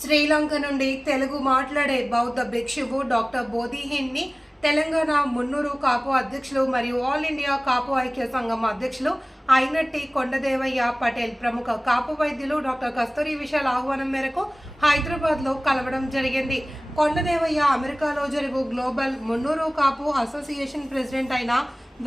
శ్రీలంక నుండి తెలుగు మాట్లాడే బౌద్ధ భిక్షువు డాక్టర్ బోధిహిన్ని తెలంగాణ మున్నూరు కాపు అధ్యక్షులు మరియు ఆల్ ఇండియా కాపు ఐక్య సంఘం అధ్యక్షులు అయినట్టి కొండదేవయ్య పటేల్ ప్రముఖ కాపు వైద్యులు డాక్టర్ కస్తూరి విశాల్ ఆహ్వానం మేరకు హైదరాబాద్లో కలవడం జరిగింది. కొండదేవయ్య అమెరికాలో జరుగు global Munnuru Kapu association president అయిన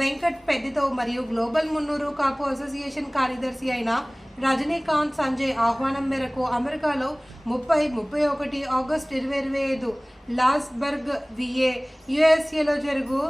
వెంకట్ పెద్దితో మరియు గ్లోబల్ మున్నూరు కాపు అసోసియేషన్ కార్యదర్శి అయిన రజనీకాంత్ సంజయ్ ఆహ్వానం మేరకు అమెరికాలో ముప్పై ముప్పై ఒకటి ఆగస్టు ఇరవై ఇరవై ఐదు లాస్బర్గ్ విఏ యుఎస్ఏలో జరుగు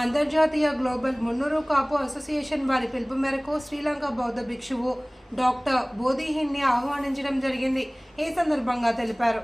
అంతర్జాతీయ గ్లోబల్ మున్నూరు కాపు అసోసియేషన్ వారి పిలుపు మేరకు శ్రీలంక బౌద్ధ భిక్షువు డాక్టర్ బోధిహిన్ని ఆహ్వానించడం జరిగింది. ఈ సందర్భంగా తెలిపారు.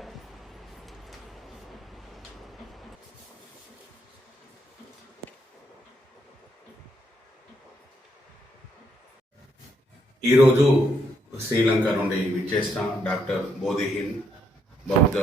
ఈరోజు శ్రీలంక నుండి విచ్చేసిన డాక్టర్ బోధిహిన్ బౌద్ధ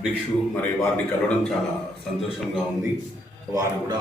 భిక్షు మరి వారిని కలవడం చాలా సంతోషంగా ఉంది. వారు కూడా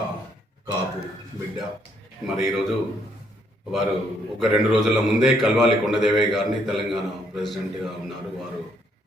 కాపు బిడ్డ. మరి ఈరోజు వారు ఒక రెండు రోజుల ముందే కల్వాలి కొండదేవయ్య గారిని తెలంగాణ ప్రెసిడెంట్గా ఉన్నారు. వారు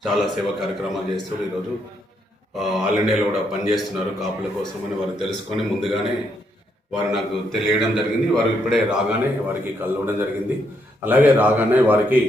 చాలా సేవా కార్యక్రమాలు చేస్తారు ఈరోజు ఆల్ ఇండియాలో కూడా పనిచేస్తున్నారు కాపుల కోసమని వారు తెలుసుకొని ముందుగానే వారు నాకు తెలియడం జరిగింది. వారు ఇప్పుడే రాగానే వారికి కలవడం జరిగింది. అలాగే రాగానే వారికి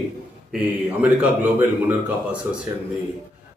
ఈ అమెరికా గ్లోబల్ మునర్ కాప్ అసోసియేషన్ది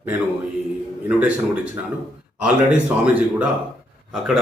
నేను ఈ ఇన్విటేషన్ కూడా ఇచ్చినాను. ఆల్రెడీ స్వామీజీ కూడా అక్కడ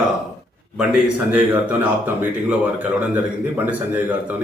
బండి సంజయ్ గారితో ఆప్తా మీటింగ్లో వారు కలవడం జరిగింది. బండి సంజయ్ గారితో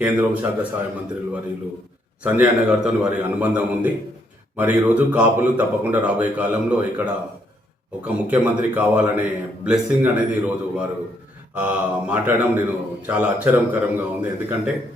కేంద్ర హోంశాఖ సహాయ మంత్రులు వారిలు సంజయ్ అన్న గారితో వారి అనుబంధం ఉంది. మరి ఈరోజు కాపులు తప్పకుండా రాబోయే కాలంలో ఇక్కడ ఒక ముఖ్యమంత్రి కావాలనే బ్లెస్సింగ్ అనేది ఈరోజు వారు మాట్లాడడం నేను చాలా ఆశ్చర్యకరంగా ఉంది. ఎందుకంటే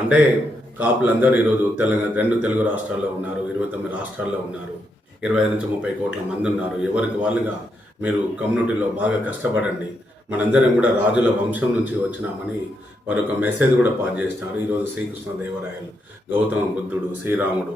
అంటే కాపులందరూ ఈరోజు తెలంగాణ రెండు తెలుగు రాష్ట్రాల్లో ఉన్నారు ఇరవై తొమ్మిది రాష్ట్రాల్లో ఉన్నారు ఇరవై ఐదు నుంచి ముప్పై కోట్ల మంది ఉన్నారు. ఎవరికి వాళ్ళుగా మీరు కమ్యూనిటీలో బాగా కష్టపడండి. మనందరం కూడా రాజుల వంశం నుంచి వచ్చినామని వారు ఒక మెసేజ్ కూడా పాస్ చేసినారు. ఈరోజు శ్రీకృష్ణ దేవరాయలు గౌతమ బుద్ధుడు శ్రీరాముడు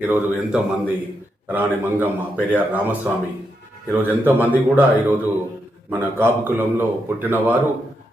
ఈరోజు ఎంతో మంది రాణి మంగమ్మ పెరియార్ రామస్వామి ఈరోజు ఎంతోమంది కూడా ఈరోజు మన కాపు కులంలో పుట్టినవారు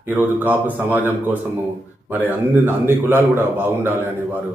ఈరోజు కాపు సమాజం కోసము మరి అన్ని అన్ని కులాలు కూడా బాగుండాలి అని వారు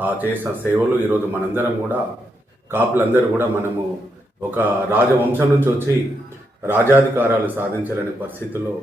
ఆ చేసిన సేవలు ఈరోజు మనందరం కూడా కాపులందరూ కూడా మనము ఒక రాజవంశం నుంచి వచ్చి రాజాధికారాలు సాధించాలనే పరిస్థితుల్లో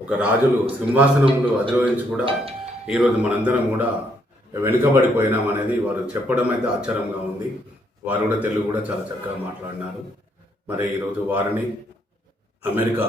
ఒక రాజులు సింహాసనంలో అధిరోహించి కూడా ఈరోజు మనందరం కూడా వెనుకబడిపోయినామనేది వారు చెప్పడం అయితే ఆశ్చర్యంగా ఉంది. వారు కూడా తెలుగు కూడా చాలా చక్కగా మాట్లాడినారు. మరి ఈరోజు వారిని అమెరికా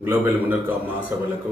గ్లోబల్ మునర్ కాప్ మహాసభలకు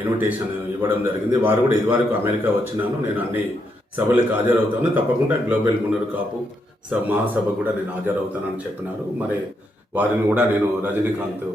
ఇన్విటేషన్ ఇవ్వడం జరిగింది. వారు కూడా ఇదివరకు అమెరికా వచ్చినాను. నేను అన్ని సభలకు హాజరవుతాను. తప్పకుండా గ్లోబల్ మునర్ కాపు మహాసభ కూడా నేను హాజరవుతానని చెప్పినారు. మరి వారిని కూడా నేను రజనీకాంత్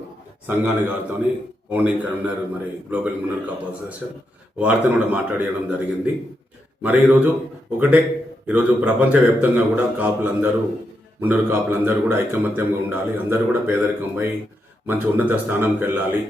సంఘాని గారితోని ఓన్లీ కన్వీనర్ మరి గ్లోబల్ మునర్ కాపు అసోసియేషన్ వారితో కూడా మాట్లాడేయడం జరిగింది. మరి ఈరోజు ఒకటే. ఈరోజు ప్రపంచవ్యాప్తంగా కూడా కాపులందరూ మున్నరు కాపులందరూ కూడా ఐకమత్యంగా ఉండాలి. అందరూ కూడా పేదరికం పోయి మంచి ఉన్నత స్థానంకి వెళ్ళాలి.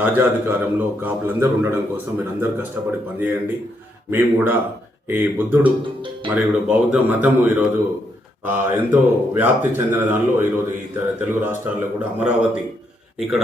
రాజాధికారంలో కాపులందరూ ఉండడం కోసం మీరు కష్టపడి పనిచేయండి. మేము కూడా ఈ బుద్ధుడు మరి ఇప్పుడు బౌద్ధ మతము ఈరోజు ఎంతో వ్యాప్తి చెందిన దానిలో ఈరోజు ఈ తెలుగు రాష్ట్రాల్లో కూడా అమరావతి ఇక్కడ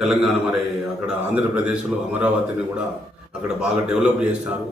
తెలంగాణ మరి అక్కడ ఆంధ్రప్రదేశ్లో అమరావతిని కూడా అక్కడ బాగా డెవలప్ చేస్తారు.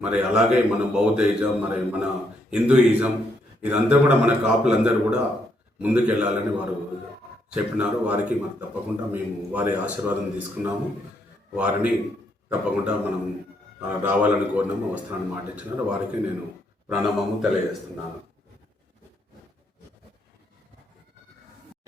మరి అలాగే మన బౌద్ధయిజం మరి మన హిందూయిజం ఇదంతా కూడా మన కాపులందరూ కూడా ముందుకెళ్ళాలని వారు చెప్పినారు. వారికి మరి తప్పకుండా మేము వారి ఆశీర్వాదం తీసుకున్నాము. వారిని తప్పకుండా మనం రావాలని కోరినాము. వస్తానని మాట ఇచ్చినారు వారికి నేను ప్రణామము తెలియజేస్తున్నాను.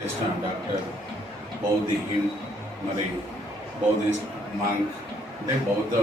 చేసిన డాక్టర్ బౌద్ధి హిమ్ మరి బౌద్ధిస్ట్ మాంక్ అంటే బౌద్ధ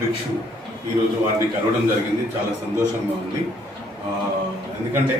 భిక్షు. ఈరోజు వారిని కలవడం జరిగింది. చాలా సంతోషంగా ఉంది. ఎందుకంటే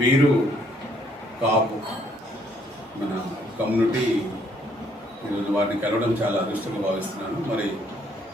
వీరు కాపు. మన కమ్యూనిటీ ఈరోజు వారిని కలవడం చాలా అదృష్టంగా భావిస్తున్నాను. మరి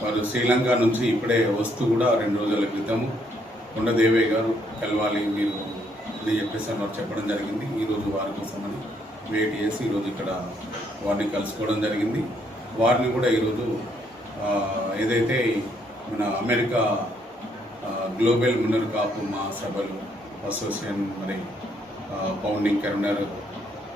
వారు శ్రీలంక నుంచి ఇప్పుడే వస్తూ కూడా రెండు రోజుల క్రితము కొండదేవే గారు కలవాలి మీరు అని చెప్పేసి వారు చెప్పడం జరిగింది. ఈరోజు వారి కోసమని వెయిట్ చేసి ఈరోజు ఇక్కడ వారిని కలుసుకోవడం జరిగింది. వారిని కూడా ఈరోజు ఏదైతే మన అమెరికా గ్లోబల్ మునర్ కాపు మా సభలు అసోసియేషన్ మరి founding founding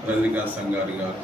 convener Rajinikanth Sangani garu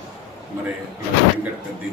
మరి ఇక్కడ వెంకట్ పెద్ది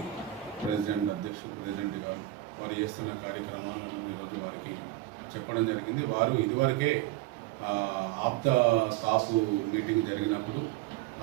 ప్రెసిడెంట్ అధ్యక్షుడు ప్రెసిడెంట్ గారు వారు చేస్తున్న కార్యక్రమాలను ఈరోజు వారికి చెప్పడం జరిగింది. వారు ఇదివరకే ఆప్త కాపు మీటింగ్ జరిగినప్పుడు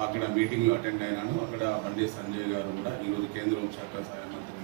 అక్కడ మీటింగ్లో అటెండ్ అయినాను. అక్కడ బండి సంజయ్ గారు కూడా ఈరోజు కేంద్ర హోంశాఖ సహాయ మంత్రి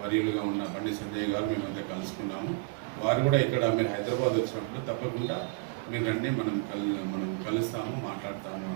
వర్యులుగా ఉన్న బండి సంజయ్ గారు మేము కలుసుకున్నాము. వారు కూడా ఇక్కడ మీరు హైదరాబాద్ వచ్చినప్పుడు తప్పకుండా మీరు రండి మనం కల్ మనం కలుస్తాము మాట్లాడతాము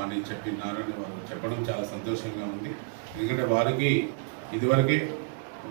అని చెప్పినారని వారు చెప్పడం చాలా సంతోషంగా ఉంది. ఎందుకంటే వారికి ఇదివరకే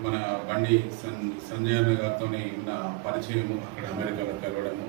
మన బండి సన్ సంజయ్ అన్న గారితో ఉన్న పరిచయము అక్కడ అమెరికాలో కలవడము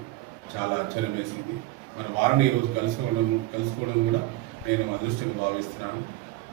చాలా ఆశ్చర్యం వేసింది మరి వారిని ఈరోజు కలుసుకోవడం కలుసుకోవడం కూడా నేను అదృష్టంగా భావిస్తున్నాను.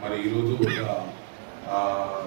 మరి ఈరోజు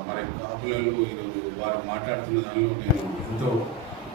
మరి కాపులలో ఈరోజు వారు మాట్లాడుతున్న దానిలో నేను ఎంతో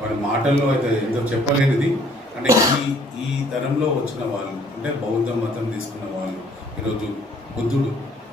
వారి మాటల్లో అయితే ఎంతో చెప్పలేనిది. అంటే ఈ ఈ తరంలో వచ్చిన వాళ్ళు అంటే బౌద్ధ మతం తీసుకున్న వాళ్ళు ఈరోజు బుద్ధుడు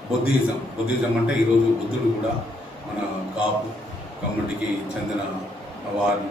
బుద్ధిజం. బుద్ధిజం అంటే ఈరోజు బుద్ధుడు కూడా మన కాపు కమ్యూనిటీకి చెందిన వారు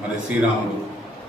మరి శ్రీరాముడు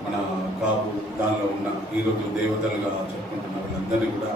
మన కాపు దానిలో ఉన్న ఈరోజు దేవతలుగా చెప్పుకుంటున్న వాళ్ళందరినీ కూడా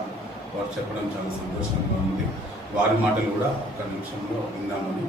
వారు చెప్పడం చాలా సంతోషంగా ఉంది. వారి మాటలు కూడా ఒక నిమిషంలో విందామని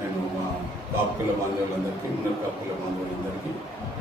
నేను మా కాపుల బాంధవులందరికీ ఉన్నత కాపుల బాంధవులందరికీ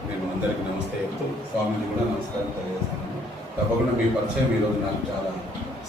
నేను అందరికీ నమస్తే చెప్తూ స్వామిజీ కూడా నమస్కారం తెలియజేస్తున్నాను. తప్పకుండా మీ పరిచయం ఈరోజు నాకు చాలా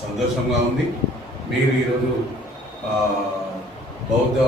సంతోషంగా ఉంది. మీరు ఈరోజు బౌద్ధ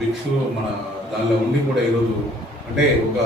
భిక్షు మన దానిలో ఉండి కూడా ఈరోజు అంటే ఒక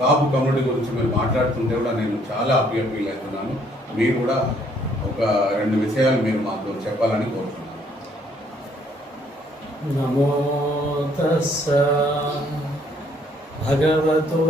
కాపు కమ్యూనిటీ గురించి మీరు మాట్లాడుతుంటే కూడా నేను చాలా హ్యాపీగా ఫీల్ అవుతున్నాను. మీరు కూడా ఒక రెండు విషయాలు మీరు మాకు చెప్పాలని కోరుతున్నాను. నమో తస్స. భగవతో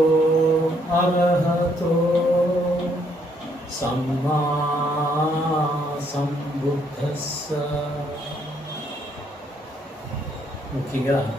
అర్హతో. సమ్మా సంబుద్ధస్స. ముఖ్యంగా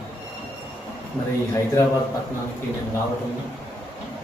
మరి హైదరాబాద్ పట్టణానికి నేను రావడం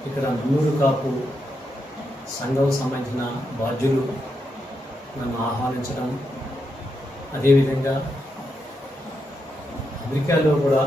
ఇక్కడ మున్నూరు కాపు సంఘం సంబంధించిన బాధ్యులు నన్ను ఆహ్వానించడం అదేవిధంగా అమెరికాలో కూడా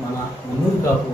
మన మున్నూరు కాపు